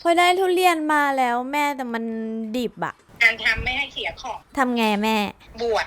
พอได้ทุเรียนมาแล้วแม่แต่มันดิบอะการทำไม่ให้เสียของทำไงแม่ บวช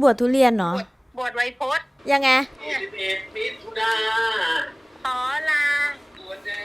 บวชทุเรียนเนาะบวชบวชไวยพจน์ยังไง21มิถุนาขอลาตัวแน่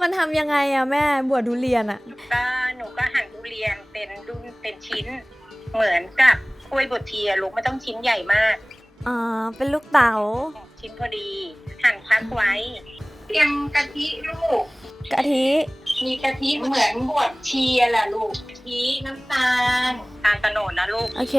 มันทำยังไงอะแม่บวชทุเรียนอะก็หนูก็หั่นทุเรียนเป็นรุ่นเป็นชิ้น เหมือนกับกล้วยบดเทียลูกไม่ต้องชิ้นใหญ่มาก อ่าเป็นลูกเต๋าชิ้นพอดี หั่นพักไว้เตรียมกะทิลูก กะทิมีกะทิเหมือนบวชเชียร์แหละลูกกะทิน้ำตาลตาลตะโนดนะลูก โอเค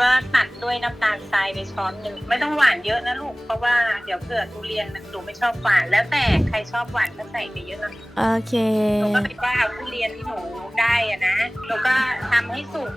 ก็ตัดด้วยน้ำตาลทรายไปช้อนหนึ่งไม่ต้องหวานเยอะนะลูก เพราะว่าเดี๋ยวเกิดทุเรียนมันหนูไม่ชอบหวาน แล้วแต่ใครชอบหวานก็ใส่ไปเยอะนะโอเคหนูก็ไปว่าเอาทุเรียนที่หนูได้อะนะหนูก็ทำให้สุก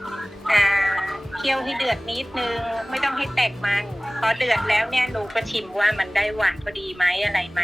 อ่าเคี่ยวให้เดือดนิดนึง ไม่ต้องให้แตกมัน พอเดือดแล้วเนี่ยหนูก็ชิมว่ามันได้หวานพอดีไหมอะไรไหม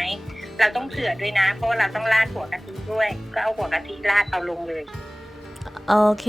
เราต้องเผื่อด้วยนะ เพราะว่าเราต้องราดหัวกะทิด้วย ก็เอาหัวกะทิราดเอาลงเลยโอเค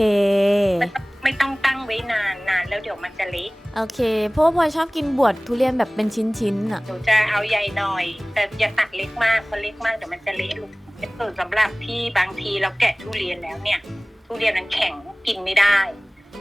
ไม่ต้องตั้งไว้นานนานแล้วเดี๋ยวมันจะเละโอเค เพราะว่าพลอยชอบกินบวชทุเรียนแบบเป็นชิ้นๆอะหนูจะเอาใหญ่หน่อย แต่อย่าตัดเล็กมากเพราะเล็กมากเดี๋ยวมันจะเละลูกเป็นสูตรสำหรับที่บางทีเราแกะทุเรียนแล้วเนี่ย ทุเรียนมันแข็งกินไม่ได้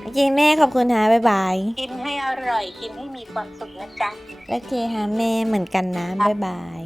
โอเคแม่ขอบคุณฮะบ๊ายบาย กินให้อร่อย กินให้มีความสุขนะจ๊ะ โอเคฮะแม่เหมือนกันนะ บ๊ายบาย